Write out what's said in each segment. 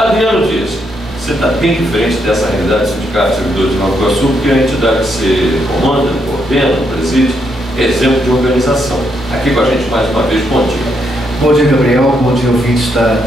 Adriano Dias, você está bem diferente dessa realidade do Sindicato de Servidores de Nova Iguaçu, porque a entidade que você comanda, coordena, preside, é exemplo de organização. Aqui com a gente mais uma vez, bom dia. Bom dia, Gabriel. Bom dia, ouvintes da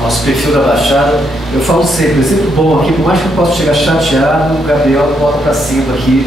nosso perfil da Baixada. Eu falo sempre, é sempre bom aqui, por mais que eu possa chegar chateado, o Gabriel bota para cima aqui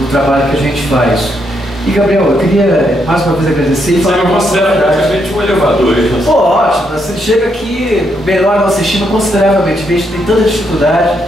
no trabalho que a gente faz. E Gabriel, eu queria mais uma vez agradecer e falar. Você me considera praticamente um elevador, hein? Pô, você chega aqui, melhora a nossa estima consideravelmente, a gente tem tanta dificuldade,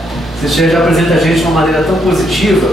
você chega já apresenta a gente de uma maneira tão positiva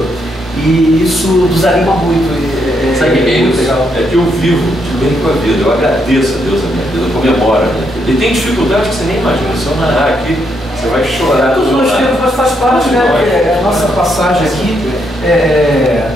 e isso nos anima muito. É, Sabe é, é, é, legal. é que eu vivo de bem com a vida, eu agradeço a Deus a minha vida, eu comemoro. E tem dificuldade que você nem imagina, se eu narrar aqui, você vai chorar. Todos nós temos, mas faz parte, né? A nossa passagem aqui é,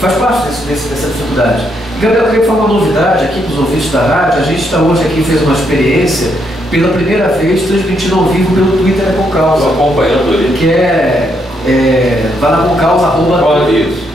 faz parte desse, dessa dificuldade. Gabriel, eu queria falar uma novidade aqui para os ouvintes da rádio. A gente está hoje aqui, fez uma experiência, pela primeira vez, transmitindo ao vivo pelo Twitter com causa. Estou acompanhando ali. Que é, é vai lá com causa, arroba,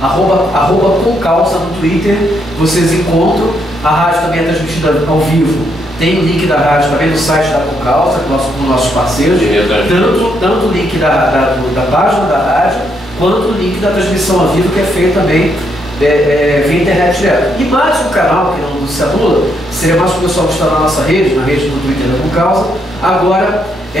arroba, arroba com causa no Twitter, vocês encontram. A rádio também é transmitida ao vivo. Tem o link da rádio também no site da Concausa, com, nosso, com nossos parceiros. Tanto, tanto o link da, da, da página da rádio, quanto o link da transmissão ao vivo, que é feito também é, é, via internet direto. E mais um canal que não se anula, seria mais o pessoal que está na nossa rede, na rede do Twitter da Causa. Agora, é,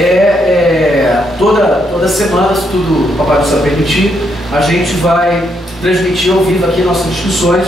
é, toda, toda semana, se tudo o Papai do Céu permitir, a gente vai transmitir ao vivo aqui nossas discussões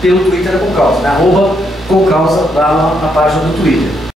pelo Twitter da Concausa, né? arroba Concausa lá na, na página do Twitter.